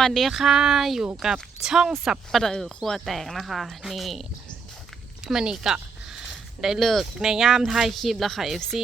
วัสดีค่ะอยู่กับช่องสับเปลือครัวแตกนะคะ นี่มันนี่ก็ได้เลิกในย่ามถ่ายคลิปแล้วค่ะ FC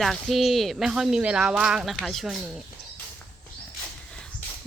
จากที่ไม่ค่อยมีเวลาว่างนะคะ ช่วงนี้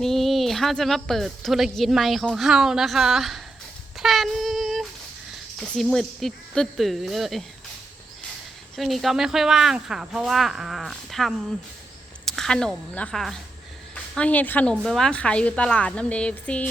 นี่เฮาจะมาเปิดธุรกิจใหม่ของเฮานะคะแทนจะสีมืดติดตื้อๆเลย ช่วงนี้ก็ไม่ค่อยว่างค่ะ เพราะว่าทำขนมนะคะ เอาเห็นขนมไปว่าขายอยู่ตลาดน้ำเดฟซี่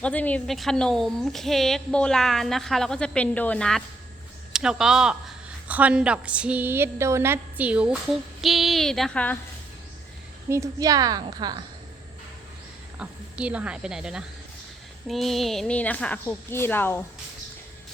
ก็จะมีเป็นขนมเค้กโบราณนะคะ แล้วก็จะเป็นโดนัท แล้วก็คอนดอกชีส โดนัทจิ๋ว คุกกี้นะคะ มีทุกอย่างค่ะ เอาคุกกี้เราหายไปไหนเดี๋ยวนะ นี่นี่นะคะคุกกี้เรา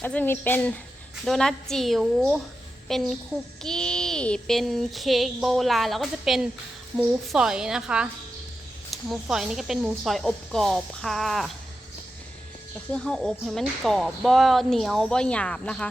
ก็จะมีเป็นโดนัทจิ๋ว เป็นคุกกี้ เป็นเค้กโบราณ แล้วก็จะเป็นหมูฝอยนะคะ หมูฝอยนี่ก็เป็นหมูฝอยอบกรอบค่ะก็คือข้าวอบให้มันกรอบบ่เหนียวบ่หยาบนะคะ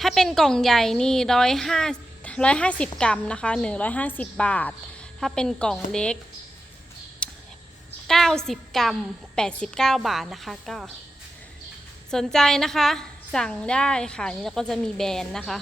ถ้าเป็นกล่องใหญ่นี่ร้อยห้าร้อยห้าสิบกรัมนะคะหนึ่งร้อยห้าสิบบาท ถ้าเป็นกล่องเล็กเก้าสิบกรัมแปดสิบเก้าบาทนะคะก็สนใจนะคะสั่งได้ค่ะนี่เราก็จะมีแบรนด์นะคะ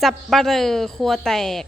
สับปะเรอครัวแตก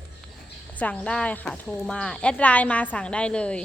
สั่งได้ค่ะโทรมา แอดไลน์มาสั่งได้เลย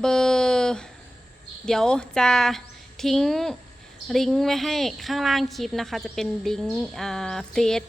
เบอร์เดี๋ยวจะทิ้งลิงก์ไว้ให้ข้างล่างคลิปนะคะ จะเป็นลิงก์เฟซ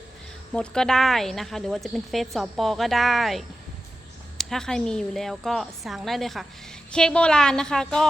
มดก็ได้นะคะ หรือว่าจะเป็นเฟซสอปอก็ได้ ถ้าใครมีอยู่แล้วก็สั่งได้เลยค่ะ เค้กโบราณนะคะก็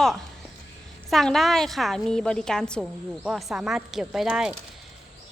สั่งได้ค่ะ มีบริการส่งอยู่ก็สามารถเก็บไปได้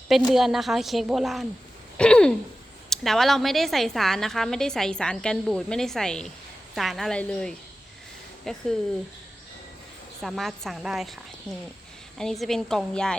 เป็นเดือนนะคะ เค้กโบราณ แต่ว่าเราไม่ได้ใส่สารนะคะ ไม่ได้ใส่สารกันบูดไม่ได้ใส่สารอะไรเลย ก็คือสามารถสั่งได้ค่ะนี่อันนี้จะเป็นกล่องใหญ่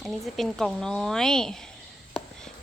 อันนี้จะเป็นกล่องน้อย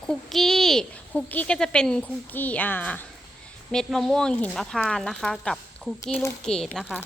คุกกี้คุกกี้ก็จะเป็นคุกกี้อ่าเม็ดมะม่วงหินมะพร้านนะคะ กับคุกกี้ลูกเกดนะคะ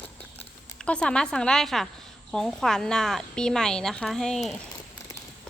ก็สามารถสั่งได้ค่ะ ของขวัญนะปีใหม่นะคะให้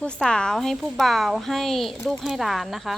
ผู้สาวให้ผู้บ่าวให้ลูกให้หลานนะคะ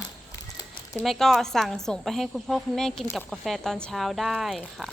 หรือไม่ก็สั่งส่งไปให้คุณพ่อคุณแม่กินกับกาแฟตอนเช้าได้ค่ะ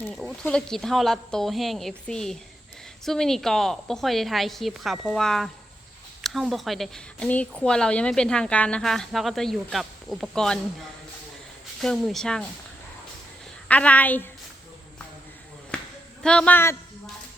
นี่อู้ธุรกิจเฮารัดโตแห้ง FC ซูมินี่ก็บ่ค่อยได้ถ่ายคลิปค่ะ เพราะว่าเฮาบ่ค่อยได้ อันนี้ครัวเรายังไม่เป็นทางการนะคะ เราก็จะอยู่กับอุปกรณ์เครื่องมือช่าง อะไร เธอมา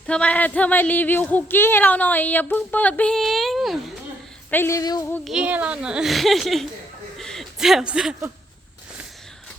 เธอมาเธอมารีวิวคุกกี้ให้เราหน่อยอย่าเพิ่งเปิดเพลงไปรีวิวคุกกี้ให้เราหน่อยแซ่บแซ่บ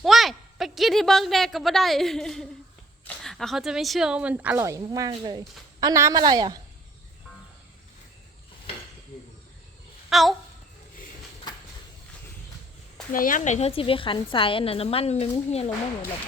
ว้ายไปกินที่เบิร์กแดกก็ไม่ได้อะเขาจะไม่เชื่อว่ามันอร่อยมากๆเลย เอาน้ำอะไรอะ เอาอย่าย่ำไหนเธอจีไปขันสายอันนั้นน้ำมันมันไม่เฮียลงมาหมดหรอก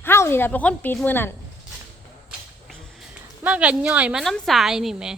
เฮ้านี่แหละเป็นคนปิดมือนั่นมันกันย่อยมาน้ำสายนี่แม่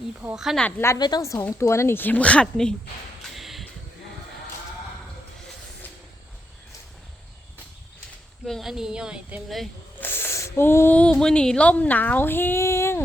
อีพอขนาดรัดไว้ต้องสองตัวนั่นนี่เข็มขัดนี่เบิ่งอันนี้ย่อยเต็มเลยอู้มือหนีล่มหนาวแห้ง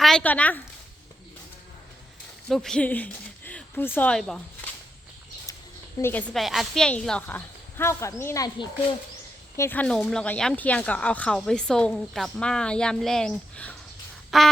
อะไรก่อนนะ ลูกพี่ ผู้ซอยบอกนี่ก็จะไปอัดเฟียงอีกแล้วค่ะ เท่ากับนี่นาทีคือเฮ็ดขนมแล้วก็ย่ำเทียงก็เอาเขาไปส่งกลับมาย่ำแรงอ่า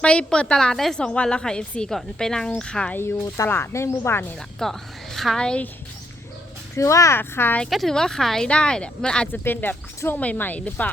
ไปเปิดตลาดได้สองวันแล้วค่ะ FC ก่อนไปนั่งขายอยู่ตลาดในหมู่บ้านนี่แหละก็ขายถือว่าขายก็ถือว่าขายได้แหละมันอาจจะเป็นแบบช่วงใหม่ ๆ หรือเปล่า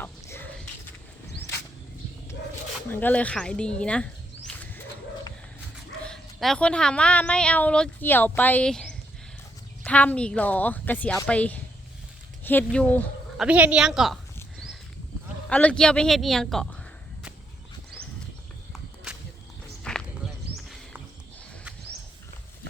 มันก็เลยขายดีนะหลายคนถามว่าไม่เอารถเกี่ยวไปทำอีกหรอกระเสียเอาไป เฮ็ดอยู่ เอาไปเฮ็ดเอียงเกาะเอารถเกียวไปเฮ็ดเอียงเกาะ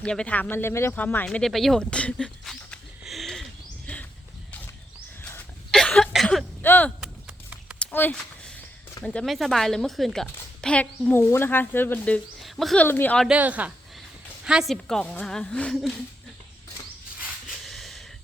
อย่าไปถามมันเลยไม่ได้ความหมายไม่ได้ประโยชน์ เออ โอ้ย มันจะไม่สบายเลยเมื่อคืนกับแพ็คหมูนะคะจนวันดึก เมื่อคืนเรามีออเดอร์ค่ะห้าสิบกล่องนะคะ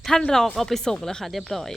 ท่านรองเอาไปส่งแล้วค่ะ เรียบร้อย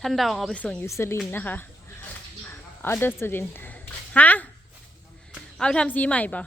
ท่านรองเอาไปส่งยูสลินนะคะออเดอร์สลินฮะเอาไปทำสีใหม่เปล่า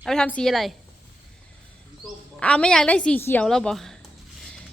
เอาไปทำสีอะไรสส้มบอาไม่อยากได้สีเขียวแล้วบ่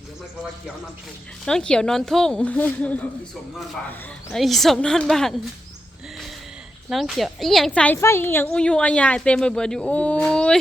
เดี๋ยวมันเขาว่าเขียวน้ำชุ่มน้องเขียวนอนทุ่งพี่สมนอนบ้านอีสมนอนบ้านน้องเขียวอีหยังสายไฟอีหยังอุยูอัญญาเต็มไปหมดอยู่โอ้ย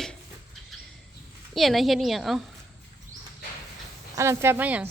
อีหยังนะเฮ็ดอีหยังเอ้า นนั้นแฟบมาหยัง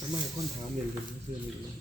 ทำไมคนถามเรียนกันเพื่อนเลย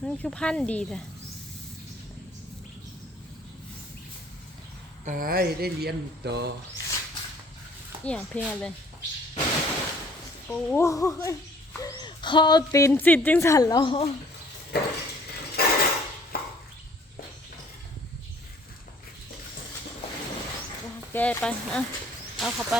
มันคือพันธุ์ดีแต่ตายได้เรียนต่ออีหยังเพลงอะไรโอ้ยเขาเอาตีนสิทธิ์จังสันแล้วแกไป อะ เอาเข้าไป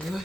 เฮ้ย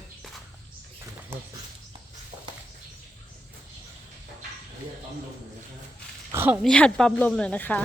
ขออนุญาตปั๊มลมหน่อยนะคะ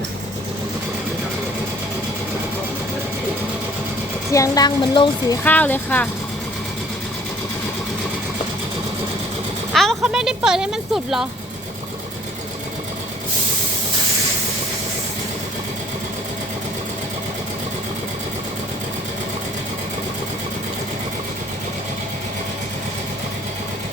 เสียงดังเหมือนโรงสีข้าวเลยค่ะ เอาเขาไม่ได้เปิดให้มันสุดเหรอ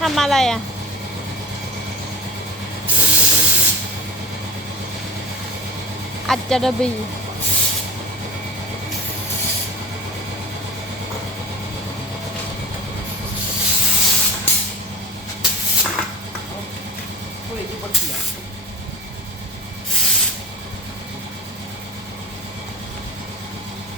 ทำอะไรอะ อัจจารบีผู้ที่บ่เขียว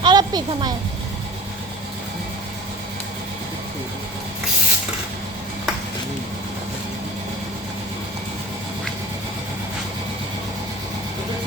เอาแล้วปิดทำไม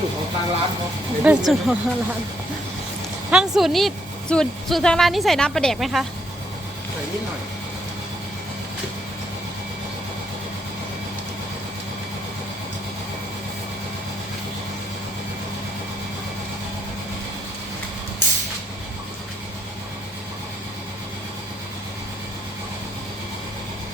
สูตรของทางร้านเขาเป็นสูตรของทางร้านทางสูตรนี่สูตรสูตรทางร้านนี่ใส่น้ำปลาแดกไหมคะใส่นิดหน่อย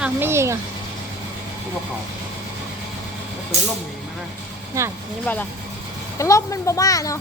อะไม่ยิงอะ ที่เขา เขาแล้วเปิดล่มเองนะนะนั่นนี่บ่ละกระลบมันบ่บ้าเนาะ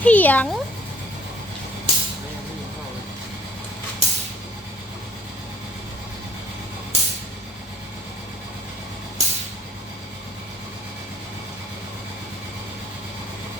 เถียงไม่ยังไม่ยิงเข้าเลย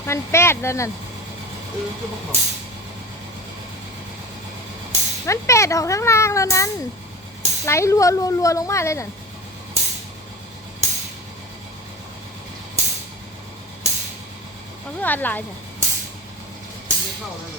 มันแปดแล้วนั่นเออคือพวกเขา มันแปดออกข้างล่างแล้วนั่นไหลรัวรัวรัวลงมาเลยนั่นมันคืออันลายใช่ไม่เข้าแล้ว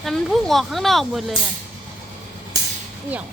แต่มันพุ่งออกข้างนอกหมดเลยน่ะเอี่ยง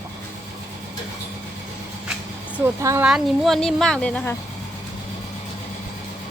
สูตรทางร้านนี่ม้วนนิ่มมากเลยนะคะ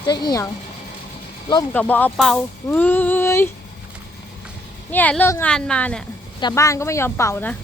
จะเอียงล่มกับบเอาเป่าเฮ้ย เนี่ยเลิกงานมาเนี่ยกลับบ้านก็ไม่ยอมเป่านะ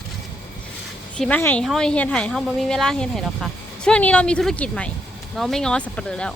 สิมาให้ห้องเฮียนไห้ห้องบ่มีเวลาเฮียนไห้หรอกค่ะ ช่วงนี้เรามีธุรกิจใหม่ เราไม่ง้อสับเปลือแล้ว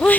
โอ้ย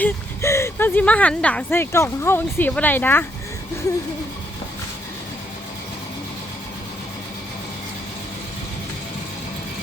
ถ้าสิมาหันดากใส่กล่องเข้าเป็นสีอะไรนะ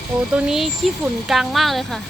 โอ้ตัวนี้ขี้ฝุ่นกลางมากเลยค่ะ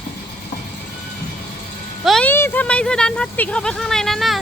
เฮ้ยทำไมเธอดันพลาสติกเข้าไปข้างในนั้นน่ะ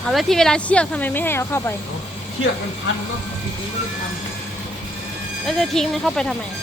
เอาแล้วที่เวลาเชือกทำไมไม่ให้เอาเข้าไป เชือกมันพันก็จริงๆไม่ได้พันแล้วจะทิ้งมันเข้าไปทำไม อ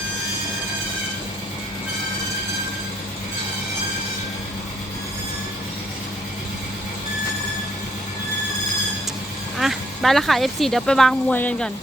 ะไปละค่ะ F4 เดี๋ยวไปวางมวยกันก่อน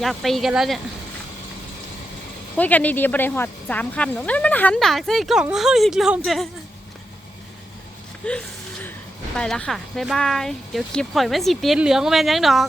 อยากตีกันแล้วเนี่ย คุยกันดีๆบริหอดสามคำหนูนั่นมันหันดากใส่กล่องเข้าอีกรอบเลย ไปแล้วค่ะ บ๊ายบาย เดี๋ยวคลิปข่อยมันสีเตียนเหลืองแมนยังดอก